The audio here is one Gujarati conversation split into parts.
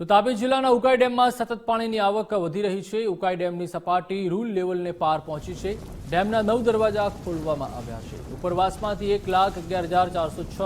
તો તાપી જિલ્લાના ઉકાઈ ડેમમાં સતત પાણીની આવક વધી રહી છે. ઉકાઈ ડેમની સપાટી રૂલ લેવલને પાર પહોંચી છે. ડેમના નવ દરવાજા ખોલવામાં આવ્યા છે. ઉપરવાસમાંથી એક લાખ અગિયાર હજાર ચારસો છ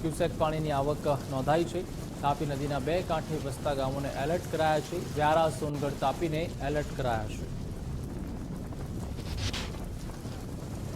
ક્યુસેક પાણીની આવક નોંધાઈ છે. તાપી નદીના બે કાંઠે વસતા ગામોને એલર્ટ કરાયા છે. વ્યારા સોનગઢ તાપીને એલર્ટ કરાયા છે.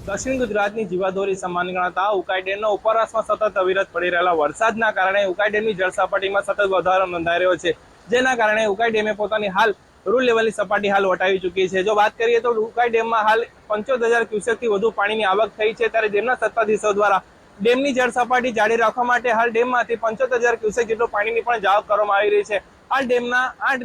દક્ષિણ ગુજરાતની જીવાદોરી સમાન ગણાતા ઉકાઈ ડેમના ઉપરવાસમાં સતત અવિરત પડી રહેલા વરસાદના કારણે ઉકાઈ ડેમની જળ સપાટીમાં સતત વધારો નોંધાઈ રહ્યો છે, જેના કારણે ઉકાઈ ડેમે પોતાની હાલ રૂલ લેવલની સપાટી હાલ વટાવી ચૂકી છે. જો વાત કરીએ તો ઉકાઈ ડેમમાં હાલ પંચોતેર હજાર ક્યુસેકથી વધુ પાણીની આવક થઈ છે, ત્યારે ડેમના સત્તાધીશો દ્વારા ડેમની જળ સપાટી જાળવી રાખવા માટે હાલ ડેમમાંથી પંચોતેર હજાર ક્યુસેક જેટલું પાણીની પણ જાવક કરવામાં આવી રહી છે. હાલ ડેમના આઠ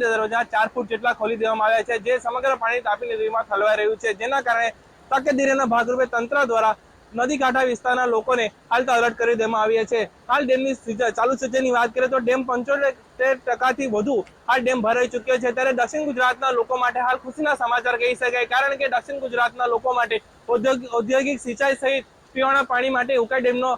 દરવાજા ચાર ફૂટ જેટલા ખોલી દેવામાં આવ્યા છે, જે સમગ્ર પાણી તાપી નદીમાં ઠલવાઈ રહ્યું છે, જેના કારણે તકેદારીના ભાગરૂપે તંત્ર દ્વારા નદી કાંઠા વિસ્તારના લોકોને હાલ અલર્ટ કરી દેવામાં આવ્યા છે. હાલ ડેમની ચાલુ સિઝનની વાત કરીએ તો ડેમ પંચોતેર ટકાથી વધુ હાલ ડેમ ભરાઈ ચૂક્યો છે. ત્યારે દક્ષિણ ગુજરાતના લોકો માટે હાલ ખુશીના સમાચાર કહી શકાય. કારણ કે દક્ષિણ ગુજરાતના લોકો માટે ઔદ્યોગિક સિંચાઈ સહિત પીવાના પાણી માટે ઉકાઈ ડેમનો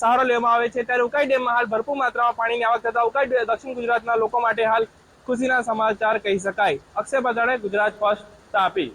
સહારો લેવામાં આવે છે. ત્યારે ઉકાઈ ડેમમાં હાલ ભરપૂર માત્રામાં પાણીની આવક થતા ઉકાઈ દક્ષિણ ગુજરાતના લોકો માટે હાલ ખુશીના સમાચાર કહી શકાય. અક્ષય પધાણે ગુજરાત ફર્સ્ટ તાપી.